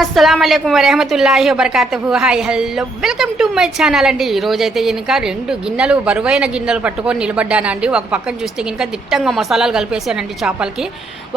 అస్సలం అయికం వరహమతుల్లాహి వబర్కాతహు. Hi hello welcome to my channel అండి. ఈ రోజైతే కనుక రెండు గిన్నెలు బరువైన గిన్నెలు పట్టుకొని నిలబడ్డానండి. ఒక పక్కన చూస్తే కనుక దిట్టంగా మసాలాలు కలిపేసానండి చేపలకి.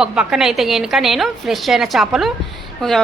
ఒక పక్కన అయితే కనుక నేను ఫ్రెష్ అయిన చేపలు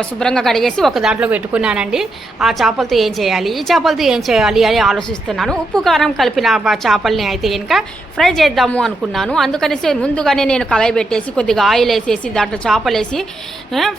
శుభ్రంగా కడిగేసి ఒక దాంట్లో పెట్టుకున్నానండి. ఆ చేపలతో ఏం చేయాలి? ఈ చేపలతో ఏం చేయాలి అని ఆలోచిస్తున్నాను. ఉప్పు కారం కలిపిన ఆ చేపల్ని అయితే కనుక ఫ్రై చేద్దాము అనుకున్నాను. అందుకనేసి ముందుగానే నేను కళాయి పెట్టేసి కొద్దిగా ఆయిల్ వేసేసి దాంట్లో చేపలు వేసి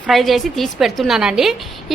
ఫ్రై చేసి తీసి పెడుతున్నానండి.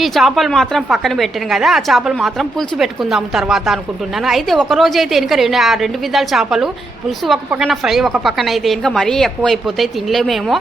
ఈ చేపలు మాత్రం పక్కన పెట్టాను కదా ఆ చేపలు మాత్రం పులుసు పెట్టుకుందాము తర్వాత అనుకుంటున్నాను. అయితే ఒక రోజు అయితే ఇంకా రెండు ఆ రెండు విధాల చేపలు పులుసు ఒక పక్కన ఫ్రై ఒక పక్కన అయితే ఇంకా మరీ ఎక్కువైపోతాయి తినలేమేమో.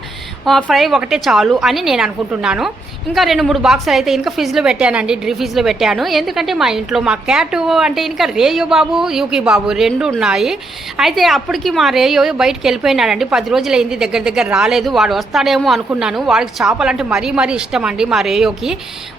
ఫ్రై ఒకటే చాలు అని నేను అనుకుంటున్నాను. ఇంకా రెండు మూడు బాక్సులు అయితే ఇంకా ఫ్రిడ్జ్లో పెట్టానండి డ్రీ ఫ్రిడ్జ్లో పెట్టాను. ఎందుకంటే మా ఇంట్లో మా క్యాట్ అంటే ఇంకా రేయో బాబు యూకి బాబు రెండు ఉన్నాయి. అయితే అప్పటికి మా రేయో బయటికి వెళ్ళిపోయినాడండి. పది రోజులు అయింది దగ్గర దగ్గర రాలేదు. వాడు వస్తాడేమో అనుకున్నాను. వాడికి చేపలు అంటే మరీ మరీ ఇష్టం అండి మా రేయోకి.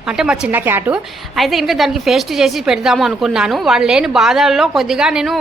అంటే మా చిన్న క్యాటు అయితే ఇంకా దానికి పేస్ట్ చేసి పెడదాము అనుకున్నాను. వాడు లేని బాధల్లో కొద్దిగా నేను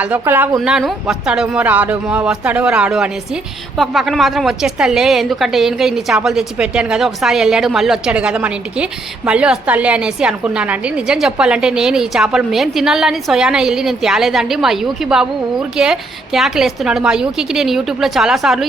అదొకలాగా ఉన్నాను. వస్తాడేమో రాడేమో వస్తాడో రాడు అనేసి ఒక పక్కన మాత్రం వచ్చేస్తాలే ఎందుకంటే ఇంకా ఇన్ని చేపలు తెచ్చి పెట్టాను కదా ఒకసారి వెళ్ళాడు మళ్ళీ వచ్చాడు కదా మన ఇంటికి మళ్ళీ వస్తాలే అనేసి అనుకున్నానండి. నిజం చెప్పాలంటే నేను ఈ చేపలు మేము తినాలని సొయానా వెళ్ళి నేను తేలేదండి. మా యూకి బాబు ఊరికే కేకలేస్తున్నాడు. మా యూకి నేను యూట్యూబ్లో చాలాసార్లు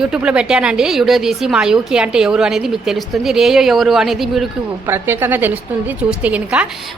యూట్యూబ్లో పెట్టానండి. వీడియో తీసి మా యూకి అంటే ఎవరు అనేది మీకు తెలుస్తుంది. రేయో ఎవరు అనేది మీకు ప్రత్యేకంగా తెలుస్తుంది. చూస్తే కనుక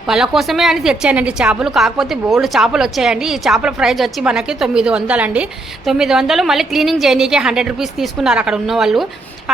వాళ్ళ కోసమే అని తెచ్చానండి చేపలు. కాకపోతే బోల్డ్ చేపలు వచ్చాయండి. ఈ చేపల ప్రైజ్ వచ్చి మనకి తొమ్మిది వందలండి. తొమ్మిది వందలు మళ్ళీ క్లీనింగ్ చేయనీకే హండ్రెడ్ రూపీస్ తీసుకున్నారు అక్కడ ఉన్న వాళ్ళు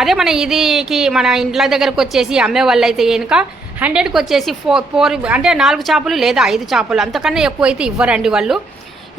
అదే మన ఇదికి మన ఇంట్ల దగ్గరకు వచ్చేసి అమ్మే వాళ్ళు అయితే కనుక హండ్రెడ్కి వచ్చేసి ఫోర్ ఫోర్ అంటే నాలుగు చేపలు లేదా ఐదు చేపలు. అంతకన్నా ఎక్కువ అయితే ఇవ్వరండి వాళ్ళు.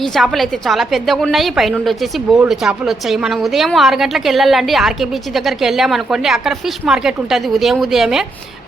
ఈ చేపలు అయితే చాలా పెద్దగా ఉన్నాయి. పైనుండి వచ్చేసి బోల్డ్ చేపలు వచ్చాయి. మనం ఉదయం ఆరు గంటలకు వెళ్ళాలండి. ఆర్కే బీచ్ దగ్గరికి వెళ్ళామనుకోండి అక్కడ ఫిష్ మార్కెట్ ఉంటుంది ఉదయం ఉదయమే.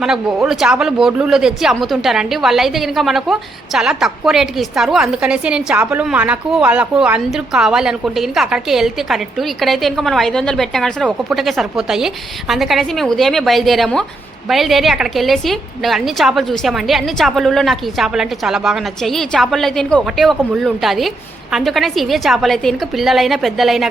మనకు బోల్డ్ చేపలు బోర్డులలో తెచ్చి అమ్ముతుంటారండి. వాళ్ళైతే కనుక మనకు చాలా తక్కువ రేటుకి ఇస్తారు. అందుకనేసి నేను చేపలు మనకు వాళ్ళకు అందరూ కావాలి అనుకుంటే కనుక అక్కడికి వెళ్తే కరెక్ట్. ఇక్కడైతే ఇంకా మనం ఐదు వందలు పెట్టినా కానీ సరే ఒక పూటకే సరిపోతాయి. అందుకనేసి మేము ఉదయమే బయలుదేరాము. బయలుదేరి అక్కడికి వెళ్ళేసి అన్ని చేపలు చూసామండి. అన్ని చేపలలో నాకు ఈ చేపలు అంటే చాలా బాగా నచ్చాయి. ఈ చేపల్లో అయితే ఇంకా ఒకటే ఒక ముళ్ళు ఉంటుంది. అందుకనేసి ఇవే చేపలు అయితే ఇంకా పిల్లలైనా పెద్దలైనా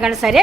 కానీ సరే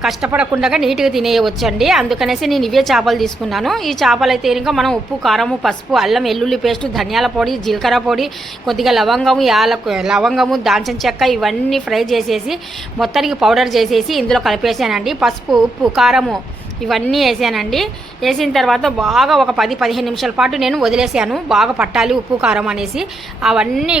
కష్టపడకుండా నీట్గా తినేయవచ్చండి. అందుకనేసి నేను ఇవే చేపలు తీసుకున్నాను. ఈ చేపలు అయితే ఇంకా మనం ఉప్పు కారము పసుపు అల్లం వెల్లుల్లి పేస్ట్ ధనియాల పొడి జీలకర్ర పొడి కొద్దిగా లవంగము యాలకు లవంగము దాల్చిన చెక్క ఇవన్నీ ఫ్రై చేసేసి మొత్తానికి పౌడర్ చేసేసి ఇందులో కలిపేసానండి. పసుపు ఉప్పు కారము ఇవన్నీ వేసానండి. వేసిన తర్వాత బాగా ఒక పది పదిహేను నిమిషాల పాటు నేను వదిలేసాను. బాగా పట్టాలి ఉప్పు కారం అనేసి. అవన్నీ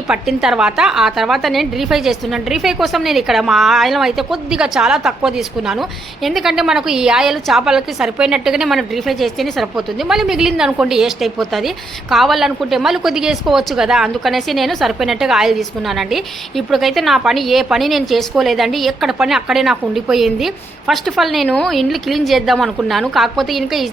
పట్టిన తర్వాత ఆ తర్వాత నేను డ్రీ ఫ్రై చేస్తున్నాను. డ్రీ ఫ్రై కోసం నేను ఇక్కడ మా ఆయిల్ అయితే కొద్దిగా చాలా తక్కువ తీసుకున్నాను. ఎందుకంటే మనకు ఈ ఆయిల్ చేపలకి సరిపోయినట్టుగానే మనం డ్రీ ఫ్రై చేస్తేనే సరిపోతుంది. మళ్ళీ మిగిలింది అనుకోండి వేస్ట్ అయిపోతుంది. కావాలనుకుంటే మళ్ళీ కొద్దిగా వేసుకోవచ్చు కదా. అందుకనేసి నేను సరిపోయినట్టుగా ఆయిల్ తీసుకున్నానండి. ఇప్పటికైతే నా పని ఏ పని నేను చేసుకోలేదండి. ఎక్కడ పని అక్కడే నాకు ఉండిపోయింది. ఫస్ట్ ఆఫ్ ఆల్ నేను ఇండ్లు క్లీన్ చేద్దాం అనుకున్నాను. కాకపోతే ఇంకా ఈ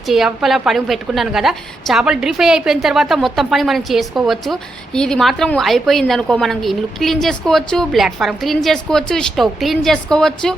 చేపల పని పెట్టుకున్నాను కదా. చేపలు డ్రీ ఫ్రై అయిపోయిన తర్వాత మొత్తం పని మనం చేసుకోవచ్చు. ఇది మాత్రం అయిపోయింది అనుకో మనం ఇల్లు క్లీన్ చేసుకోవచ్చు ప్లాట్ఫారం క్లీన్ చేసుకోవచ్చు స్టవ్ క్లీన్ చేసుకోవచ్చు.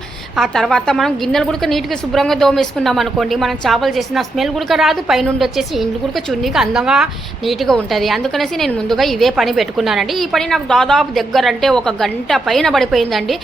ఆ తర్వాత మనం గిన్నెలు కూడా నీట్గా శుభ్రంగా దోమేసుకున్నాం అనుకోండి మనం చేపలు చేసిన స్మెల్ కూడా రాదు. పైనుండి వచ్చేసి ఇండ్లు కూడా చున్నీకి అందంగా నీట్గా ఉంటుంది. అందుకనేసి నేను ముందుగా ఇదే పని పెట్టుకున్నానండి. ఈ పని నాకు దాదాపు దగ్గర అంటే ఒక గంట పైన పడిపోయిందండి.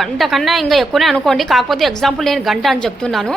గంట కన్నా ఇంకా ఎక్కువనే అనుకోండి. కాకపోతే ఎగ్జాంపుల్ నేను గంట అని చెప్తున్నాను.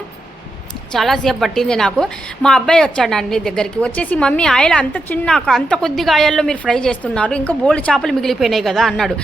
చాలాసేపు పట్టింది నాకు. మా అబ్బాయి వచ్చాడండి దగ్గరికి. వచ్చేసి మమ్మీ ఆయిల్ అంత చిన్న అంత కొద్దిగా ఆయిల్లో మీరు ఫ్రై చేస్తున్నారు. ఇంకా బోల్డ్ చేపలు మిగిలిపోయినాయి కదా అన్నాడు.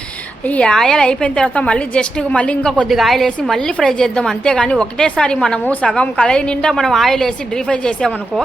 ఈ ఆయిల్ అయిపోయిన తర్వాత మళ్ళీ జస్ట్ మళ్ళీ ఇంకా కొద్దిగా ఆయిల్ వేసి మళ్ళీ ఫ్రై చేద్దాం. అంతేగాని ఒకటేసారి మనము సగం కలయి నిండా మనం ఆయిల్ వేసి డ్రీ ఫ్రై చేసామనుకో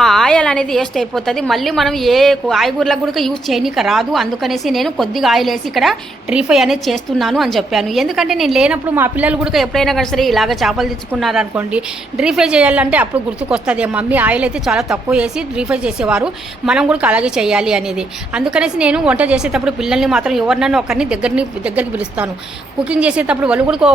ఆ ఆయిల్ అనేది వేస్ట్ అయిపోతుంది. మళ్ళీ మనం ఏ కాయగూరలకు కూడా యూజ్ చేయనీక రాదు. అందుకనేసి నేను కొద్దిగా ఆయిల్ వేసి ఇక్కడ డ్రీ ఫ్రై అనేది చేస్తున్నాను అని చెప్పాను. ఎందుకంటే నేను లేనప్పుడు మా పిల్లలు కూడా ఎప్పుడైనా కానీ సరే ఇలాగ చేపలు తెచ్చుకున్నారు అనుకోండి డ్రీ ఫ్రై అప్పుడు గుర్తుకొస్తుంది. మమ్మీ ఆయిల్ అయితే చాలా తక్కువ వేసి డ్రీ ఫ్రై చేసేవారు. మనం కూడా అలాగే చేయాలి అనేది. అందుకనేసి నేను వంట చేసేటప్పుడు పిల్లల్ని మాత్రం ఎవరినన్నా ఒకరిని దగ్గరని దగ్గరికి పిలుస్తాను. కుకింగ్ చేసేటప్పుడు వాళ్ళు కూడా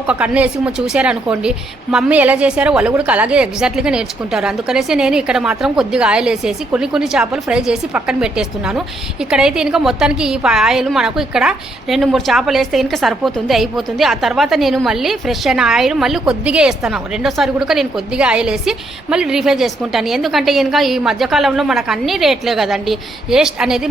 ఒక కన్ను వేసి చూశారనుకోండి మమ్మీ ఎలా చేశారో వాళ్ళు కూడా అలాగే ఎగ్జాక్ట్లీగా నేర్చుకుంటారు. అందుకనేసి నేను ఇక్కడ మాత్రం కొద్దిగా ఆయిల్ వేసేసి కొన్ని కొన్ని చేపలు ఫ్రై చేసి పక్కన పెట్టేస్తున్నాను. ఇక్కడైతే ఇంకా మొత్తానికి ఈ ఆయిల్ మనకు ఇక్కడ రెండు మూడు చేపలు వేస్తే ఇంకా సరిపోతుంది అయిపోతుంది. ఆ తర్వాత నేను మళ్ళీ ఫ్రెష్ అయిన ఆయిల్ మళ్ళీ కొద్దిగా వేస్తాను. రెండోసారి కూడా నేను కొద్దిగా ఆయిల్ వేసి మళ్ళీ రీఫై చేసుకుంటాను. ఎందుకంటే ఇంకా ఈ మధ్యకాలంలో మనకు అన్ని రేట్లే కదండి. వేస్ట్ అనేది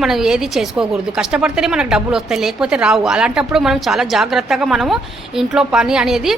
మనం ఏది చేసుకోకూడదు. కష్టపడితేనే మనకు డబ్బులు వస్తాయి లేకపోతే రావు. అలాంటప్పుడు మనం చాలా జాగ్రత్తగా మనము ఇంట్లో పని అనేది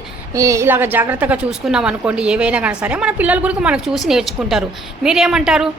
ఇలాగ జాగ్రత్తగా చూసుకున్నాం అనుకోండి ఏవైనా కానీ సరే మన పిల్లల గురించి మనకు చూసి నేర్చుకుంటారు. మీరేమంటారు?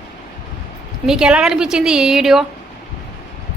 మీకు ఎలా అనిపించింది ఈ వీడియో?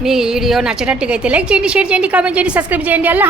మీ వీడియో నచ్చినట్టుగా అయితే లైక్ చేయండి షేర్ చేయండి కామెంట్ చేయండి సబ్స్క్రైబ్ చేయండి. అలా